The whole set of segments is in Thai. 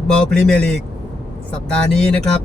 ฟุตบอลพรีเมียร์ลีกสัปดาห์นี้นะครับ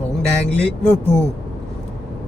หงแดงลิเวอร์พูล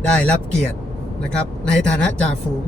ได้รับเกียรตินะครับ ในฐานะจ่าฝูง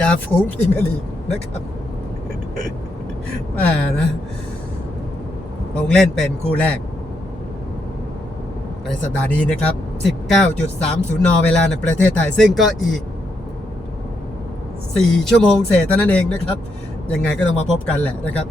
จ่าฝูงพรีเมียร์ลีกนะครับแหม่นะลงเล่นเป็นคู่แรก ในสัปดาห์นี้นะครับ 19.30 น เวลาในประเทศไทย ซึ่งก็อีก 4 ชั่วโมงเศษเท่านั้นเองนะครับ ยังไงก็ต้องมาพบกันแหละนะครับ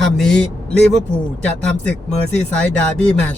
คำนี้ลิเวอร์พูลจะทำศึกเมอร์ซีไซด์ดาร์บี้แมช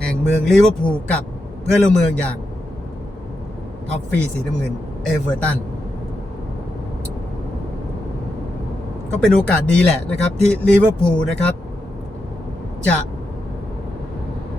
แห่งเมืองลิเวอร์พูลกับเพื่อนร่วมเมืองอย่างท็อปฟีสีน้ำเงินเอเวอร์ตันก็เป็นโอกาสดีแหละนะครับ ที่ลิเวอร์พูลนะครับ จะ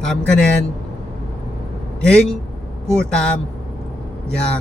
ทำคะแนน ทิ้งผู้ตามอย่าง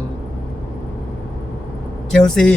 เชลซี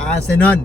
อาร์เซนอล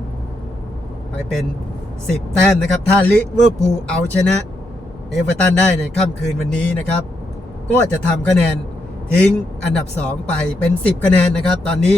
ไปเป็น 10 แต้มนะครับ ถ้าลิเวอร์พูลเอาชนะเอเวอร์ตันได้ในค่ำคืนวันนี้นะครับ ก็จะทำคะแนนทิ้งอันดับ 2 ไปเป็น 10 คะแนนนะครับ ตอนนี้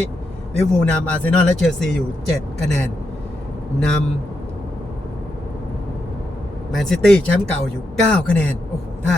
ลิเวอร์พูลนำอาร์เซนอลและเชลซีอยู่ 7 คะแนนนำแมนซิตี้แชมป์เก่าอยู่ 9 คะแนน โอ้โห ถ้า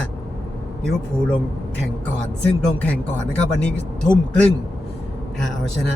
ลิเวอร์พูลลงแข่งก่อน ซึ่งลงแข่งก่อนนะครับ วันนี้ทุ่มครึ่งถ้าเอาชนะ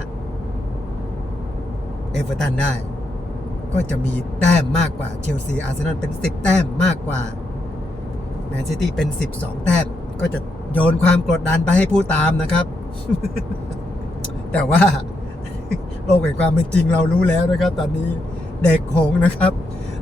เอเวอร์ตันได้ ก็จะมีแต้มมากกว่าเชลซีอาร์เซนอลเป็น 10 แต้มมากกว่าแมนซิตี้เป็น 12 แต้ม ก็จะโยนความกดดันไปให้ผู้ตามนะครับ แต่ว่า โลกแห่งความเป็นจริงเรารู้แล้วนะครับ ตอนนี้เด็กหงนะครับ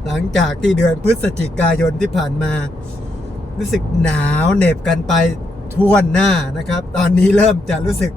หลังจากที่เดือนพฤศจิกายนที่ผ่านมา รู้สึกหนาวเหน็บกันไปทั่วหน้านะครับ ตอนนี้เริ่มจะรู้สึก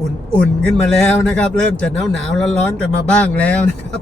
อุ่นๆขึ้นมาแล้วนะครับ เริ่มจะหนาวหนาวร้อนๆกันมาบ้างแล้วนะครับ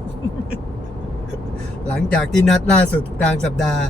หลังจากที่นัดล่าสุดกลางสัปดาห์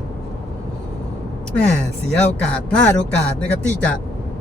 แหมเสียโอกาสพลาดโอกาสนะครับ ที่จะ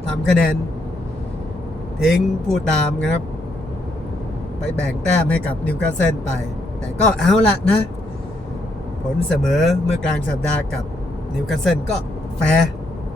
ทำคะแนนทิ้งผู้ตามนะครับ ไปแบ่งแต้มให้กับนิวคาสเซิลไป แต่ก็เอาละนะ ผลเสมอเมื่อกลางสัปดาห์กับนิวคาสเซิลก็แฟร์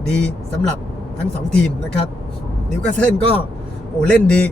ดีสำหรับทั้งสองทีมนะครับ นิวคาสเซิลก็ โอ้เล่นดี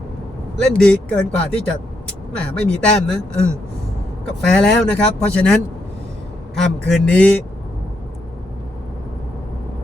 เล่นดีเกินกว่าที่จะแหมไม่มีแต้มนะเออก็แฟร์แล้วนะครับ เพราะฉะนั้นค่ำคืนนี้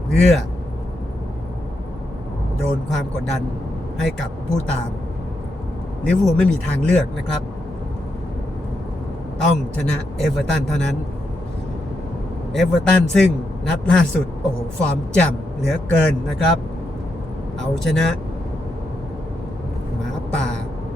เพื่อโยนความกดดันให้กับผู้ตามลิเวอร์พูลไม่มีทางเลือกนะครับ ต้องชนะเอเวอร์ตันเท่านั้น เอเวอร์ตันซึ่งนัดล่าสุด โอ้โห ฟอร์มจ่ำเหลือเกินนะครับ เอาชนะ ป่า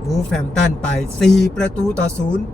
วูแฟมตันไป 4 ประตูต่อศูนย์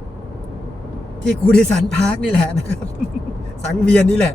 ที่กูดิสันพาร์คนี่แหละนะครับ สังเวียนนี่แหละ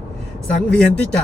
สังเวียนที่จะ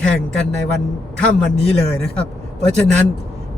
แข่งกันในวันค่ำวันนี้เลยนะครับ เพราะฉะนั้น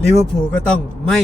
ลิเวอร์พูลก็ต้องไม่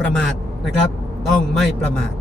ประมาทนะครับ ต้องไม่ประมาท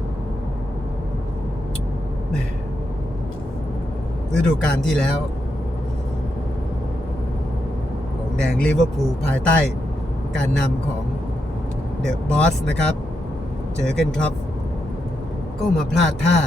ฤดูกาลที่แล้วหงแดงลิเวอร์พูลภายใต้การนำของ เดอะบอสนะครับ เจอกันครับ ก็มาพลาดท่า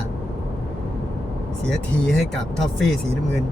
เสียทีให้กับท็อฟฟี่สีน้ำเงิน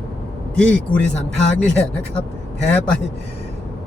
ที่กูดิสันพาร์คนี่แหละนะครับ แพ้ไป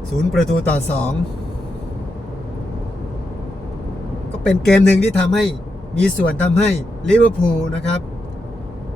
ศูนย์ประตูต่อสองก็เป็นเกมหนึ่งที่ทำให้มีส่วนทำให้ลิเวอร์พูลนะครับ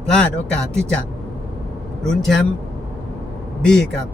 พลาดโอกาสที่จะลุ้นแชมป์บี้กับ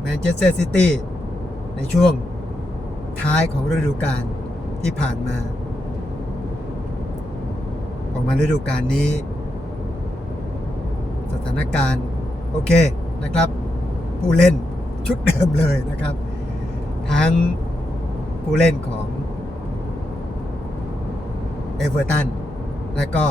แมนเชสเตอร์ซิตี้ในช่วง ท้ายของฤดูกาลที่ผ่านมาออกมาฤดูกาลนี้ สถานการณ์โอเคนะครับ ผู้เล่นชุดเดิมเลยนะครับ ทั้งผู้เล่นของเอเวอร์ตันและก็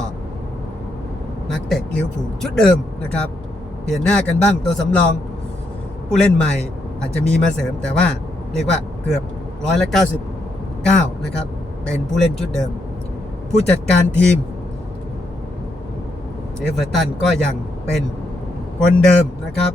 นักเตะลิเวอร์พูลชุดเดิมนะครับ เปลี่ยนหน้ากันบ้างตัวสำรอง ผู้เล่นใหม่อาจจะมีมาเสริมแต่ว่าเรียกว่าเกือบ ร้อยละ99 นะครับ เป็นผู้เล่นชุดเดิม ผู้จัดการทีมเอเวอร์ตันก็ยังเป็นคนเดิมนะครับ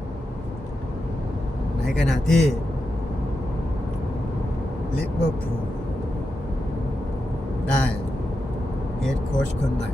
ในขณะที่ลิเวอร์พูลได้เฮดโค้ชคนใหม่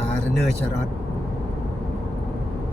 อาร์เนอร์ชารอต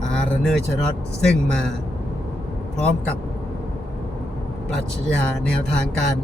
อาร์เนอร์ชารอตซึ่งมาพร้อมกับ ปรัชญาแนวทางการ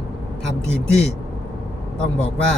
ทำทีมที่ต้องบอกว่า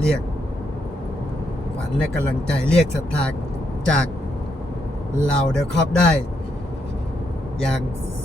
เรียกขวัญและกำลังใจเรียกศรัทธาจากเหล่าเดอะคอปได้ อย่าง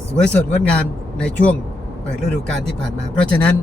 สวยสดงดงามในช่วงเปิดฤดูกาลที่ผ่านมา เพราะฉะนั้น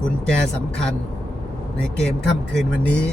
กุญแจสำคัญในเกมค่ำคืนวันนี้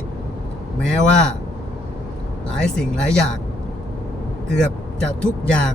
แม้ว่าหลายสิ่งหลายอย่าง เกือบจะทุกอย่าง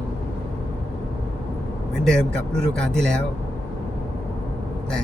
เหมือนเดิมกับฤดูกาลที่แล้ว แต่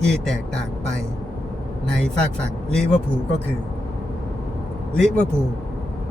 ที่แตกต่างไปในฝากฝั่งลิเวอร์พูลก็คือลิเวอร์พูล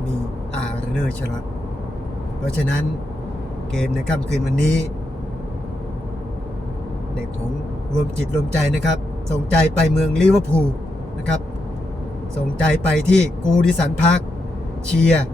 มีอาร์เนอร์ชลอตเพราะฉะนั้นเกมในค่ำคืนวันนี้ เด็กของรวมจิตรวมใจนะครับ ส่งใจไปเมืองลิเวอร์พูลนะครับ ส่งใจไปที่กูดิสันพาร์คเชียร์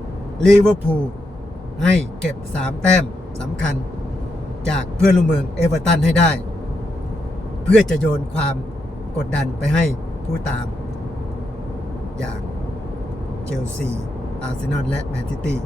ลิเวอร์พูล ให้เก็บ 3 แต้มสำคัญจากเพื่อนร่วมเมืองเอเวอร์ตันให้ได้ เพื่อจะโยนความกดดันไปให้ผู้ตาม อย่างเชลซี อาร์เซนอลและแมนซิตี้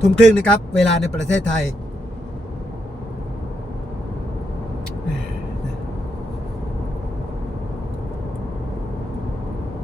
ทุ่มครึ่งนะครับ เวลาในประเทศไทย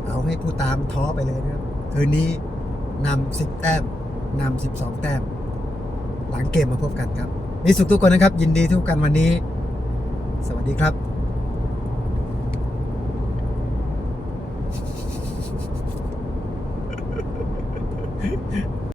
เอาให้ผู้ตามท้อไปเลยนะครับ คืนนี้นำสิบแต้มนำสิบสองแต้ม หลังเกมมาพบกันครับ มีสุขทุกคนนะครับ ยินดีทุกกันวันนี้ สวัสดีครับ